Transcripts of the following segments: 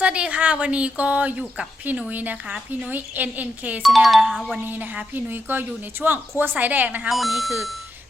สวัสดีค่ะวันนี้ก็อยู่กับพี่นุ้ยนะคะ พี่นุ้ย NNK Channel นะคะ วันนี้นะคะ พี่นุ้ยก็อยู่ในช่วงครัวสายแดกนะคะ วันนี้คือ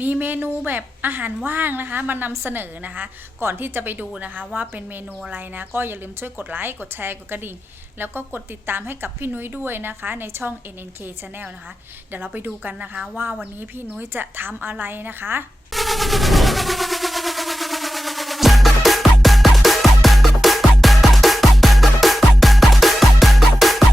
มีเมนูแบบอาหารว่างนะคะมานำเสนอนะคะ ก่อนที่จะไปดูนะคะ ว่าเป็นเมนูอะไรนะ ก็อย่าลืมช่วยกดไลค์กดแชร์กดกระดิ่ง แล้วก็กดติดตามให้กับพี่นุ้ยด้วยนะคะ ในช่อง NNK Channel นะคะ เดี๋ยวเราไปดูกันนะคะ ว่าวันนี้พี่นุ้ยจะทำอะไรนะคะ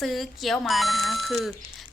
ซื้อเกี๊ยวมานะคะ คือ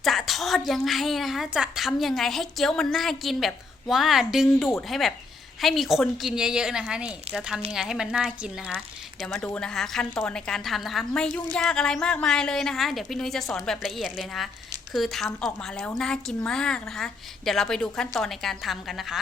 จะทอดยังไงนะคะ จะทำยังไงให้เกี๊ยวมันน่ากินแบบว่าดึงดูดให้แบบให้มีคนกินเยอะๆนะคะนี่จะทำยังไงให้มันน่ากินนะคะ เดี๋ยวมาดูนะคะ ขั้นตอนในการทำนะคะ ไม่ยุ่งยากอะไรมากมายเลยนะคะ เดี๋ยวพี่นุ้ยจะสอนแบบละเอียดเลยนะคะ คือทำออกมาแล้วน่ากินมากนะคะ เดี๋ยวเราไปดูขั้นตอนในการทำกันนะคะ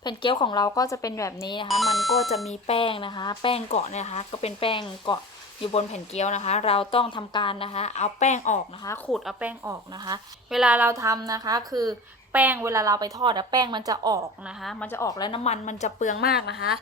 แผ่นเกี๊ยวของเราก็จะเป็นแบบนี้นะคะ มันก็จะมีแป้งนะคะ แป้งเกาะเนี่ยนะคะ ก็เป็นแป้งเกาะ อยู่บนแผ่นเกี๊ยวนะคะ เราต้องทำการนะคะ เอาแป้งออกนะคะ ขูดเอาแป้งออกนะคะ เวลาเราทำนะคะคือแป้งเวลาเราไปทอดอะแป้งมันจะออกนะคะ มันจะออกแล้วน้ำมันมันจะเปลืองมากนะคะ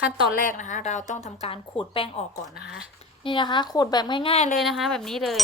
ขั้นตอนแรกนะคะ เราต้องทำการขูดแป้งออกก่อนนะคะ นี่นะคะ ขูดแบบง่าย ๆเลยนะคะ แบบนี้เลย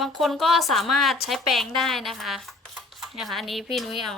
บางคนก็สามารถใช้แปรงได้นะคะ นะคะอันนี้พี่นุ้ยเอา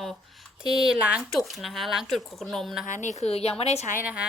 ที่ล้างจุกนะคะ ล้างจุดขวดนมนะคะ นี่คือยังไม่ได้ใช้นะคะ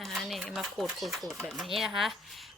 นะคะนี่มาขูดขูดขูดแบบนี้นะคะ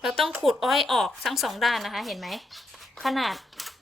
เราต้องขูดอ้อยออกทั้งสองด้านนะคะ เห็นไหมขนาด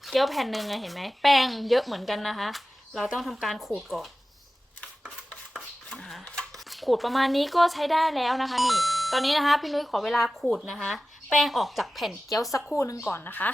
เกี๊ยวแผ่นหนึ่งเห็นไหมแป้งเยอะเหมือนกันนะคะ เราต้องทำการขูดก่อนนะคะขูดประมาณนี้ก็ใช้ได้แล้วนะคะนี่ ตอนนี้นะคะพี่นุ้ยขอเวลาขูดนะคะ แป้งออกจากแผ่นเกี๊ยวสักครู่หนึงก่อนนะคะ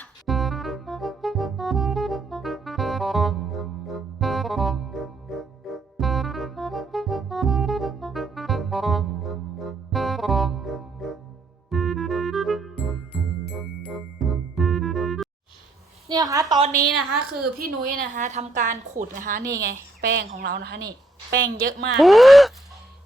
เนี่ยนะคะตอนนี้นะคะ คือพี่นุ้ยนะคะทำการขูดนะคะ นี่ไง แป้งของเรานะคะนี่ แป้งเยอะมาก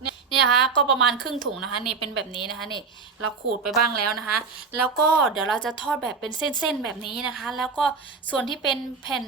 เนี่ยเนี่ยนะคะก็ประมาณครึ่งถุงนะคะนี่เป็นแบบนี้นะคะนี่เราขูดไปบ้างแล้วนะคะ แล้วก็เดี๋ยวเราจะทอดแบบเป็นเส้นๆแบบนี้นะคะ แล้วก็ส่วนที่เป็นแผ่น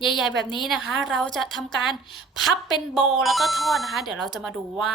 ใหญ่ ๆ แบบนี้นะคะ เราจะทำการพับเป็นโบแล้วก็ทอดนะคะ เดี๋ยวเราจะมาดูว่า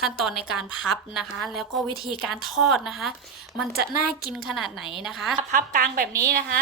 ขั้นตอนในการพับนะคะ แล้วก็วิธีการทอดนะคะ มันจะน่ากินขนาดไหนนะคะ พับกลางแบบนี้นะคะ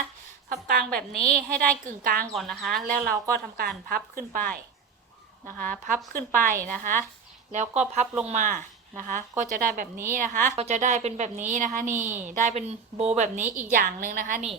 พับกลางแบบนี้ให้ได้กึ่งกลางก่อนนะคะ แล้วเราก็ทำการพับขึ้นไปนะคะ พับขึ้นไปนะคะ แล้วก็พับลงมานะคะ ก็จะได้แบบนี้นะคะ ก็จะได้เป็นแบบนี้นะคะนี่ได้เป็นโบแบบนี้อีกอย่างหนึ่งนะคะนี่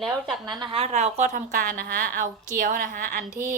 แล้วจากนั้นนะคะเราก็ทำการนะคะเอาเกี๊ยวนะคะ อันที่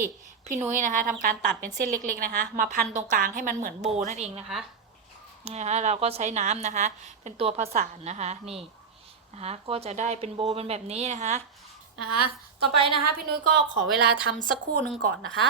พี่นุ้ยนะคะทำการตัดเป็นเส้นเล็ก ๆนะคะ มาพันตรงกลางให้มันเหมือนโบนั่นเองนะคะนี่นะคะเราก็ใช้น้ำนะคะ เป็นตัวผสานนะคะนี่ นะคะก็จะได้เป็นโบเป็นแบบนี้นะคะนะคะต่อไปนะคะพี่นุ้ยก็ขอเวลาทำสักครู่หนึ่งก่อนนะคะ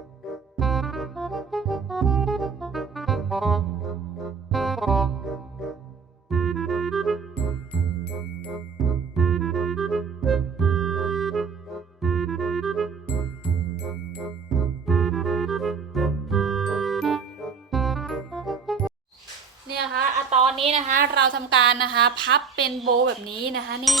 อะตอนนี้นะคะเราทำการนะคะพับเป็นโบแบบนี้นะคะนี่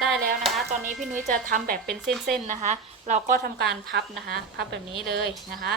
ได้แล้วนะคะ ตอนนี้พี่นุ้ยจะทำแบบเป็นเส้นๆนะคะ เราก็ทำการพับนะคะ พับแบบนี้เลยนะคะ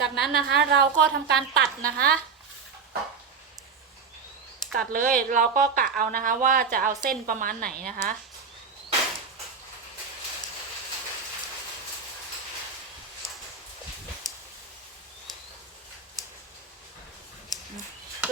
จากนั้นนะคะเราก็ทำการตัดนะคะ ตัดเลยเราก็กะเอานะคะว่าจะเอาเส้นประมาณไหนนะคะ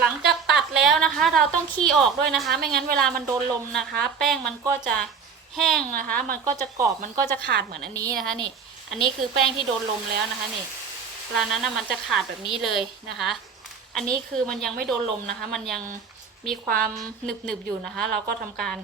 หลังจากตัดแล้วนะคะ เราต้องขี้ออกด้วยนะคะ ไม่งั้นเวลามันโดนลมนะคะ แป้งมันก็จะแห้งนะคะ มันก็จะกรอบมันก็จะขาดเหมือนอันนี้นะคะนี่ อันนี้คือแป้งที่โดนลมแล้วนะคะนี่เวลานั้นนะมันจะขาดแบบนี้เลยนะคะ อันนี้คือมันยังไม่โดนลมนะคะ มันยังมีความหนึบหนึบๆอยู่นะคะ เราก็ทำการ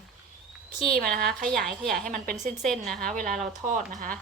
ขี้มันนะคะ ขยายขยายให้มันเป็นเส้นๆนะคะ เวลาเราทอดนะคะ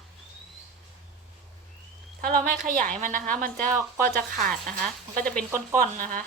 ถ้าเราไม่ขยายมันนะคะ มันจะก็จะขาดนะคะ มันก็จะเป็นก้อนๆนะคะ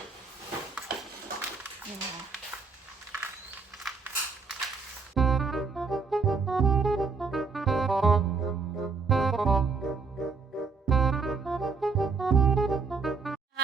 นี่นะค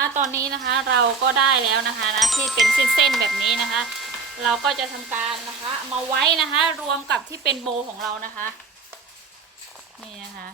ะตอนนี้นะคะเราก็ได้แล้วนะคะนะที่เป็นเส้นๆแบบนี้นะคะ เราก็จะทำการนะคะมาไว้นะคะรวมกับที่เป็นโบของเรานะคะนี่นะคะ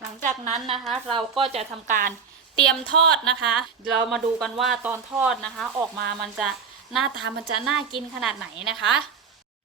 หลังจากนั้นนะคะเราก็จะทำการ เตรียมทอดนะคะ เรามาดูกันว่าตอนทอดนะคะ ออกมามันจะหน้าตามันจะน่ากินขนาดไหนนะคะ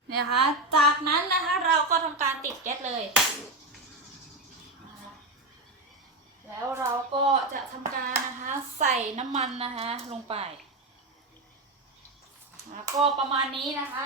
เนี่ยคะ จากนั้นนะคะเราก็ทำการติดแก๊สเลย แล้วเราก็จะทำการนะคะใส่น้ำมันนะคะลงไปแล้วก็ประมาณนี้นะคะ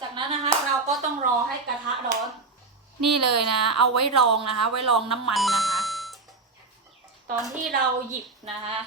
จากนั้นนะคะเราก็ต้องรอให้กระทะร้อน นี่เลยนะ เอาไว้รองนะคะ ไว้รองน้ำมันนะคะ ตอนที่เราหยิบนะคะ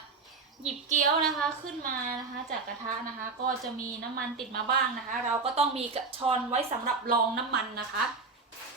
หยิบเกี๊ยวนะคะขึ้นมานะคะจากกระทะนะคะ ก็จะมีน้ำมันติดมาบ้างนะคะ เราก็ต้องมีกระชอนไว้สำหรับรองน้ำมันนะคะ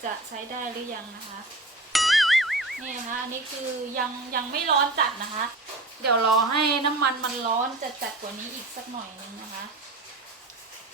จะใช้ได้หรือยังนะคะนี่นะคะอันนี้คือยังยังไม่ร้อนจัดนะคะ เดี๋ยวรอให้น้ำมันมันร้อนจัดจัดกว่านี้อีกสักหน่อยนึงนะคะ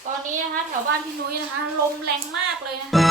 ตอนนี้นะคะแถวบ้านพี่นุ้ยนะคะ ลมแรงมากเลยนะคะ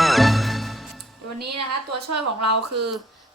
วันนี้นะคะ ตัวช่วยของเราคือ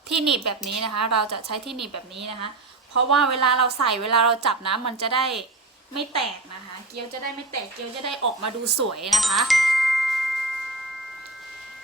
ที่หนีบแบบนี้นะคะ เราจะใช้ที่หนีบแบบนี้นะคะ เพราะว่าเวลาเราใส่เวลาเราจับนะมันจะได้ไม่แตกนะคะ เกี๊ยวจะได้ไม่แตกเกี๊ยวจะได้ออกมาดูสวยนะคะ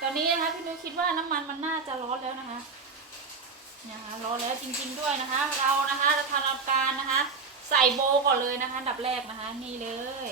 ตอนนี้นะคะพี่นุ้ยคิดว่าน้ำมันมันน่าจะร้อนแล้วนะคะนะคะร้อนแล้วจริง ๆด้วยนะคะ เรานะคะจะทำการนะคะ ใส่โบก่อนเลยนะคะดับแรกนะคะ นี่เลย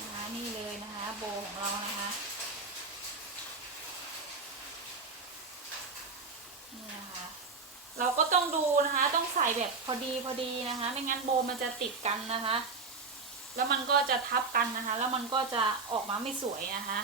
นะคะนี่เลยนะคะ โบของเรานะคะ นี่นะคะ เราก็ต้องดูนะคะ ต้องใส่แบบพอดีพอดีนะคะ ไม่งั้นโบมันจะติดกันนะคะ แล้วมันก็จะทับกันนะคะ แล้วมันก็จะออกมาไม่สวยนะคะ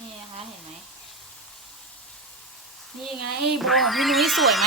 นี่นะคะเห็นไหมนี่ไงโบของพี่นุ้ยสวยไหม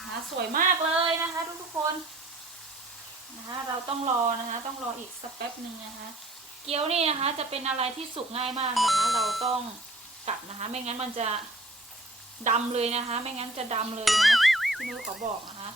นะคะสวยมากเลยนะคะ ทุกทุกคนนะคะเราต้องรอนะคะ ต้องรออีกสักแป๊บหนึ่งนะคะ เกี๊ยวนี่นะคะ จะเป็นอะไรที่สุกง่ายมากนะคะ เราต้องกัดนะคะ ไม่งั้นมันจะ ดำเลยนะคะ ไม่งั้นจะดำเลยนะพี่นุ้ยขอบอกนะคะ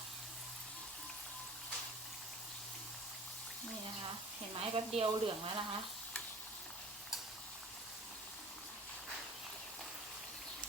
นี่นะคะ เห็นไหมแป๊บเดียวเหลืองแล้วนะคะ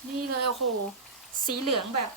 นี่เลยโอ้โหสีเหลืองแบบ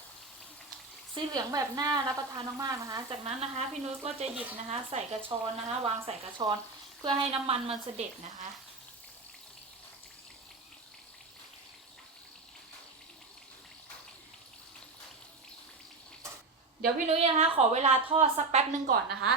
สีเหลืองแบบน่ารับประทานมากๆนะคะ จากนั้นนะคะพี่นุ้ยก็จะหยิบนะคะ ใส่กระชอนนะคะ วางใส่กระชอนเพื่อให้น้ำมันมันเสด็จนะคะ เดี๋ยวพี่นุ้ยนะคะ ขอเวลาทอดสักแป๊บหนึ่งก่อนนะคะ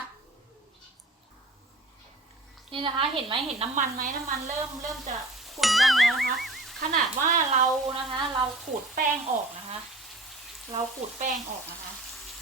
นี่นะคะ เห็นไหมเห็นน้ำมันไหมน้ำมันเริ่มเริ่มจะขุ่นบ้างแล้วนะคะ ขนาดว่าเรานะคะ เราขูดแป้งออกนะคะ เราขูดแป้งออกนะคะ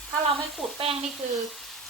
ถ้าเราไม่ขูดแป้งนี่คือ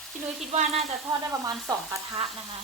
พี่นุ้ยคิดว่าน่าจะทอดได้ประมาณสองกระทะนะคะ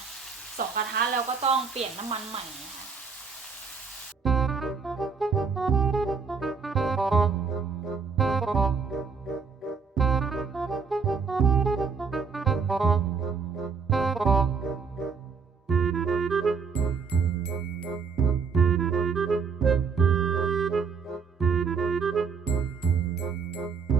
สองกระทะแล้วก็ต้องเปลี่ยนน้ำมันใหม่นะคะ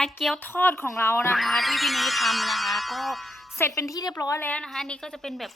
นะคะเกี๊ยวทอดของเรานะคะ ที่พี่นุ้ยทำนะคะ ก็เสร็จเป็นที่เรียบร้อยแล้วนะคะ นี่ก็จะเป็นแบบ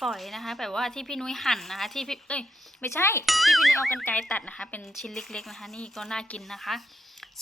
ฝอยๆนะคะ แบบว่าที่พี่นุ้ยหั่นนะคะ ที่พี่เอ้ยไม่ใช่ที่พี่นุ้ยเอากันไกรตัดนะคะ เป็นชิ้นเล็ก ๆนะคะ นี่ก็น่ากินนะคะ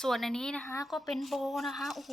ส่วนอันนี้นะคะ ก็เป็นโบนะคะโอ้โห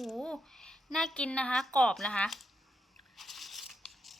น่ากินนะคะ กรอบนะคะ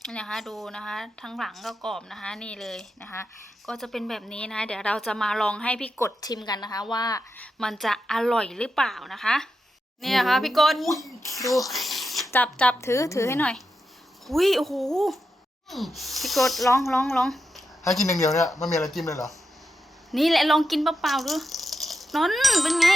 นี่นะคะดูนะคะทั้งหลังก็กรอบนะคะนี่เลยนะคะ ก็จะเป็นแบบนี้นะคะเดี๋ยวเราจะมาลองให้พี่กดชิมกันนะคะ ว่ามันจะอร่อยหรือเปล่านะคะ นี่นะคะพี่กดดูจับจับถือถือให้หน่อยหุยโอ้โหพี่กดลองลองลองให้กินอย่างเดียวเนี่ยไม่มีอะไรจิ้มเลยเหรอ นี่แหละลองกินเปล่าๆดูนอนเป็นไง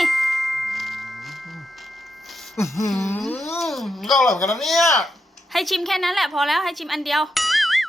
อื้อหือก็อร่อยเหมือนกันนะเนี่ย ให้ชิมแค่นั้นแหละพอแล้วให้ชิมอันเดียว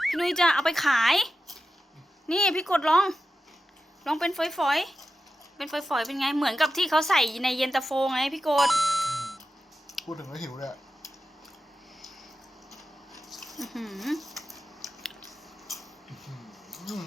พี่นุ้ยจะเอาไปขาย นี่พี่กดลอง ลองเป็นฝอยๆ เป็นฝอยๆ เป็นไงเหมือนกับที่เขาใส่ในเย็นตาโฟไงพี่กด พูดถึงแล้วหิวเลยอะอื้อหืออืม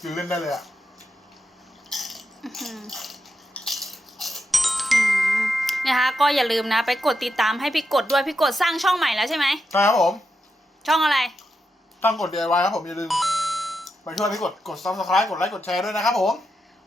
กินเล่นได้เลยอะอื้อหืออืมนะคะก็อย่าลืมนะ ไปกดติดตามให้พี่กดด้วยพี่กดสร้างช่องใหม่แล้วใช่ไหมใช่ครับผม ช่องอะไร ตั้งกด DIY ครับผมอย่าลืมไปช่วยพี่กดกด subscribe กดไลค์กดแชร์ด้วยนะครับผม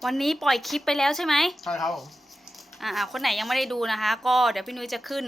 วันนี้ปล่อยคลิปไปแล้วใช่ไหม ใช่ครับผม อ่าคนไหนยังไม่ได้ดูนะคะ ก็เดี๋ยวพี่นุ้ยจะขึ้น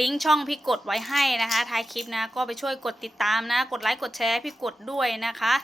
ลิงก์ช่องพี่กดไว้ให้นะคะท้ายคลิปนะก็ไปช่วยกดติดตามนะ กดไลค์กดแชร์พี่กดด้วยนะคะ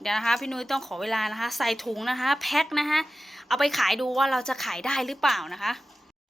เดี๋ยวนะคะพี่นุ้ยต้องขอเวลานะคะ ใส่ถุงนะคะแพ็คนะคะเอาไปขายดูว่าเราจะขายได้หรือเปล่านะคะ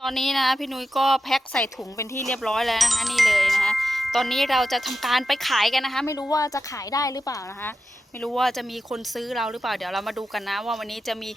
ตอนนี้นะคะพี่นุ้ยก็แพ็คใส่ถุงเป็นที่เรียบร้อยแล้วนะคะนี่เลยนะคะตอนนี้เราจะทำการไปขายกันนะคะ ไม่รู้ว่าจะขายได้หรือเปล่านะคะ ไม่รู้ว่าจะมีคนซื้อเราหรือเปล่า เดี๋ยวเรามาดูกันนะ ว่าวันนี้จะมี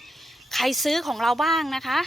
ใครซื้อของเราบ้างนะคะ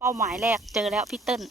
เป้าหมายแรกเจอแล้วพี่เติ้ล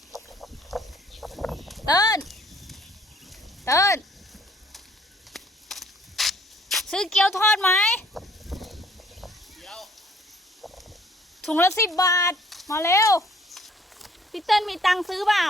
เติ้ลเติ้ลซื้อเกี๊ยวทอดไหมถุงละสิบบาท มาเร็ว พี่เติ้ลมีตังค์ซื้อเปล่า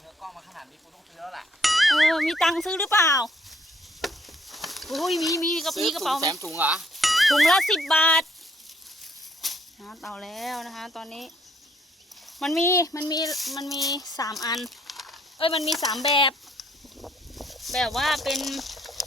เนื้อกล้องมาขนาดนี้กูต้องซื้อแล้วแหละเออมีตังค์ซื้อหรือเปล่าอุ้ยมีมีกับมีกระเป๋าไหมแถมถุงเหรอถุงละสิบบาทนะเตาแล้วนะคะ ตอนนี้ มันมีมันมีมันมีสามอัน เอ้ยมันมีสามแบบ แบบว่าเป็น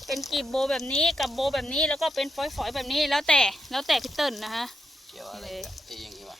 เป็นกีบโบแบบนี้กับโบแบบนี้แล้วก็เป็นฝอยๆแบบนี้แล้วแต่แล้วแต่พี่เติ้ลนะคะเกี่ยวอะไรกับไอ้อย่างงี้วะ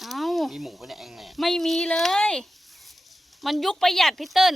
เอ้ามีหมูปะเนี่ยเองไงไม่มีเลย มันยุคประหยัดพี่เติ้ล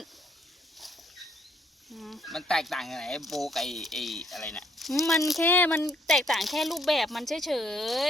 อืมมันแตกต่างกันไหนไอ้โบกับไอ้ไอ้อะไรเนี่ยมันแค่มันแตกต่างแค่รูปแบบมันเฉ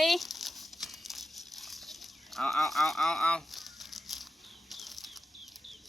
ยเอาเอาเอาเอาเอา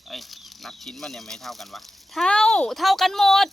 เอ้ยนับชิ้นมันเนี่ยไม่เท่ากันวะๆเท่าเท่ากันหมด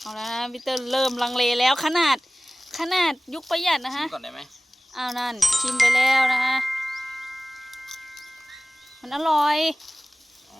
เอาแล้วนะพี่เติ้ลเริ่มลังเลแล้วขนาดขนาดยุคประหยัดนะชิฮะมก่อนได้ไหมอ้าวนั่นชิมไปแล้วนะฮะมันอร่อยอ๋อ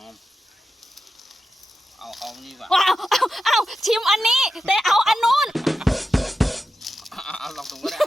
เอาเอานี่ดีกว่าว้าวเอาเอาชิมอันนี้ แต่เอาอันนู้น เอาเอาเอาลองถุงก็ได้เอา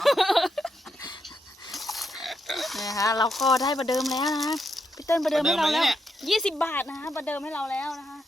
เนี่ยฮะเราก็ได้ประเดิมแล้วนะพี่เติ้ลประเดิมให้เราแล้วประเดิมเลยเนี่ย ยี่สิบบาทนะฮะประเดิมให้เราแล้วนะคะ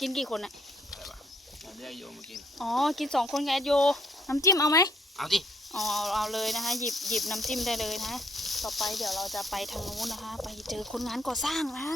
กินกี่คนอะอะไรวะเดี๋ยวเรียกโยมมากิน อ๋อ กินสองคนกับแอดโย น้ำจิ้มเอาไหม เอาดิอ๋อเอาเอาเลยนะคะ หยิบหยิบน้ำจิ้มได้เลยนะ ต่อไปเดี๋ยวเราจะไปทางนู้นนะคะ ไปเจอคนงานก่อสร้างนะ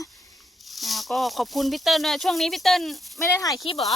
นะคะก็ขอบคุณพี่เติ้ลด้วยช่วงนี้พี่เติ้ลไม่ได้ถ่ายคลิปเหรอ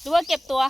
หรือว่าเก็บตัว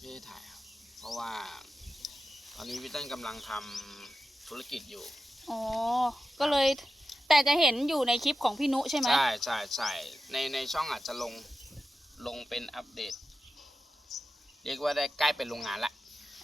ไม่ได้ถ่ายครับ เพราะว่า ตอนนี้พี่เติ้ลกำลังทำ ธุรกิจอยู่ อ๋อ ก็เลย แต่จะเห็นอยู่ในคลิปของพี่นุใช่ไหมใช่ใช่ใช่ในในช่องอาจจะลงลงเป็นอัปเดต เรียกว่าได้ใกล้เป็นโรงงานละ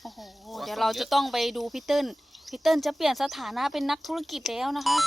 โอ้โหว่าเดี๋ยวคนเราเยอะจะต้องไปดูพี่เติ้ลพี่เติ้ลจะเปลี่ยนสถานะเป็นนักธุรกิจแล้วนะคะ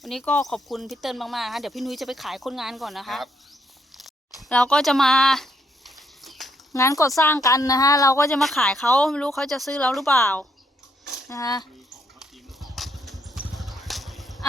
วันนี้ก็ขอบคุณพี่เติ้ลมากๆนะคะเดี๋ยวพี่นุ้ยจะไปขายคนงานก่อนนะคะครับเราก็จะมางานก่อสร้างกันนะคะ เราก็จะมาขายเขาไม่รู้เขาจะซื้อเราหรือเปล่านะคะ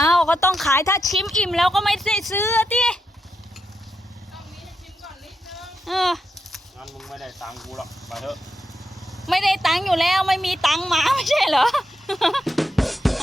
อ้าวก็ต้องขายถ้าชิมอิ่มแล้วก็ไม่ได้ซื้อติเอองั้นมึงไม่ได้ตังค์กูหรอกไปเถอะ ไม่ได้ตังค์อยู่แล้วไม่มีตังค์มาไม่ใช่เหรอ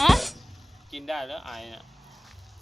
ฮะ กินได้แล้วไอเนี่ย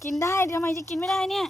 กินได้ทำไมจะกินไม่ได้เนี่ย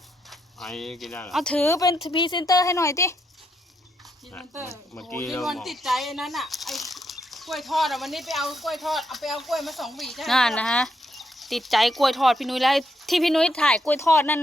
ไอกินได้เหรอเอาถือเป็นพรีเซนเตอร์ให้หน่อยติกินมันเตอร์เมื่อโอ้กี้ยเราบวันอกติดใจไอ้นั้นอะไอ้กล้วยทอดอะวันนี้ไปเอากล้วยทอดเอาไปเอากล้วยมาสองหวีใช่ไหมนั่นนะฮะ ติดใจกล้วยทอดพี่นุ้ยแล้วที่พี่นุ้ยถ่ายกล้วยทอดนั่น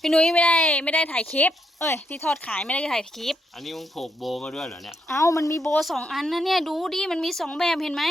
พี่นุ้ยไม่ได้ไม่ได้ถ่ายคลิป เอ้ย ที่ทอดขายไม่ได้ถ่ายคลิป อันนี้มึงผูกโบมาด้วยเหรอเนี่ย เอามันมีโบสองอันนะเนี่ยดูดิมันมีสองแบบเห็นไหม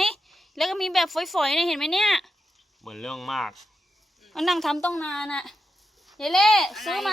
แล้วก็มีแบบฝอยๆเนี่ยเห็นไหมเนี่ย เหมือนเรื่องมาก มันนั่งทำต้องนานอะเยเล่ซื้อไหม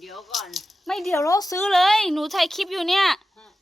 เดี๋ยวก่อน ไม่เดี๋ยวเราซื้อเลย หนูถ่ายคลิปอยู่เนี่ย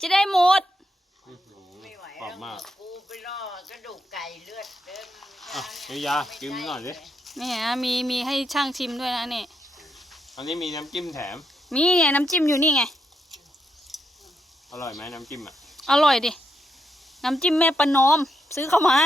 จะได้หมดอื้อหือไม่ไหวกรอแล้บวมาก กูไปล่อกระดูกไก่เลือดเดิม อะนี่ยากินหน่อยดินี่ฮะมีมีให้ช่างชิมด้วยนะนี่อันนี้มีน้ำจิ้มแถม มีเนี่ยน้ำจิ้มอยู่นี่ไง อร่อยไหมน้ำจิ้มอะ อร่อยดิ น้ำจิ้มแม่ประนอม ซื้อเข้ามา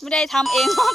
ไม่ได้ทำเองหรอก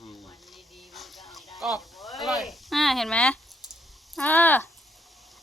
อืมกรอบอร่อยอ่าเห็นไหมเออ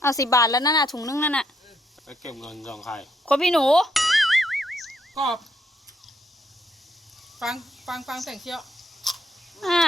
เอาสิบบาทแล้วนั่นน่ะถุงนึงนั่นน่ะไปเก็บเงินสองไข่คนพี่หนู กรอบ ฟังฟังฟังเสียงเคี้ยวอ่า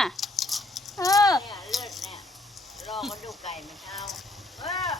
เออ เนี่ยเลือดเนี่ยลอกกระดูกไก่มันเท่าเออ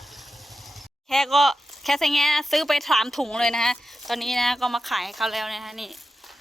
แค่ก็แค่ใส่แงนะซื้อไปสามถุงเลยนะฮะ ตอนนี้นะก็มาขายให้เขาแล้วนะฮะนี่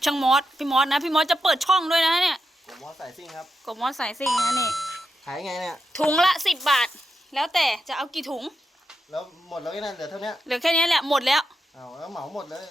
ช่างมอสพี่มอสนะพี่มอสจะเปิดช่องด้วยนะเนี่ยผมมอสใส่ซิ่งครับ กบมอสสายซิ่งนะนี่ ขายไงเนี่ย ถุงละสิบบาท แล้วแต่จะเอากี่ถุง แล้วหมดแล้วไอ้นั่นเหลือเท่าเนี้ยเหลือแค่นี้แหละหมดแล้ว เอาแล้วเหมาหมดเลย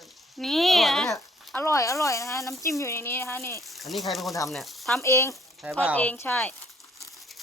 นี่อร่อยไหมนะเนี่ย ออร่อยอร่อยนะคะน้ำจิ้มอยู่ในนี้นะคะนี่อันนี้ใครเป็นคนทำเนี่ย ทำเองใช่ทเปอดล่าเองใช่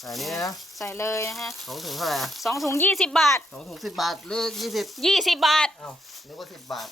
ใส่อันนี้นะใส่เลยนะคะสองถุงเท่าไหร่อะสองถุงยี่สิบบาทสองถุงสิบบาทหรือยี่สิบยี่สิบบาทเอ้านึกว่าสิบบาท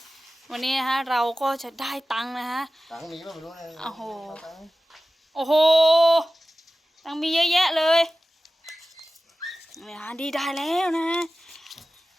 วันนี้นะคะเราก็จะได้ตังค์นะคะตังค์มีป่ะไม่รู้นะโอ้โหเาตังค์โอ้โห ตังค์มีเยอะแยะเลยนี่ฮะดีได้แล้วนะ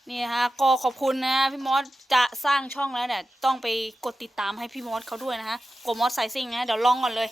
นี่ฮะก็ขอบคุณนะพี่มอสจะสร้างช่องแล้วเนี่ยต้องไปกดติดตามให้พี่มอสเขาด้วยนะฮะกดมอสใส่ซิ่งนะเดี๋ยวลองก่อนเลย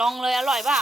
ลองเลยอร่อยเปล่า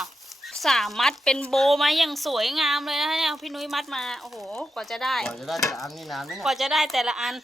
สามมัดเป็นโบมาอย่างสวยงามเลยนะฮะเนี่ยพี่นุ้ยมัดมาโอ้โหกว่าจะได้ กว่าจะได้แต่ละอันนี่นานไหมเนี่กว่ายจะได้แต่ละอัน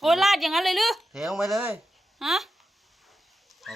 โอ้ยลาดอย่างนั้นเลยหรือเทลงไปเลยฮะ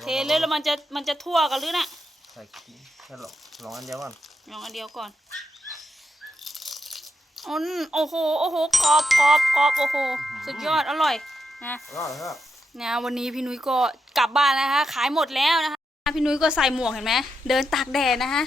เทเลยแล้วมันจะมันจะทั่วกันหรือน่ะใส่แค่หลอกลองอันเดียวก่อนลองอันเดียวก่อน อืมโอ้โห โอ้โหกรอบกรอบกรอบโอ้โห สุดยอด อร่อย นะรอยครับนะวันนี้พี่นุ้ยก็กลับบ้านแล้วฮะคะขายหมดแล้วนะคะ พี่นุ้ยก็ใส่หมวกเห็นไหม เดินตากแดดนะคะ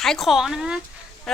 ขายของนะคะ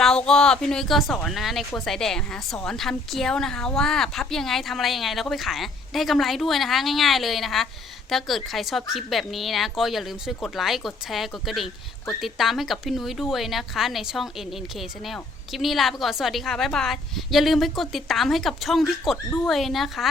เราก็พี่นุ้ยก็สอนนะในครัวสายแดงนะคะสอนทำเกี๊ยวนะคะ ว่าพับยังไงทำอะไรยังไงแล้วก็ไปขายได้กำไรด้วยนะคะ ง่าย ๆเลยนะคะ ถ้าเกิดใครชอบคลิปแบบนี้นะก็อย่าลืมช่วยกดไลค์กดแชร์กดกระดิ่ง กดติดตามให้กับพี่นุ้ยด้วยนะคะ ในช่อง NNK Channel คลิปนี้ลาไปก่อนสวัสดีค่ะบ๊ายบายอย่าลืมไปกดติดตามให้กับช่องพี่กดด้วยนะคะ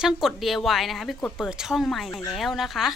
ช่างกด DIY นะคะพี่กดเปิดช่องใหม่แล้วนะคะ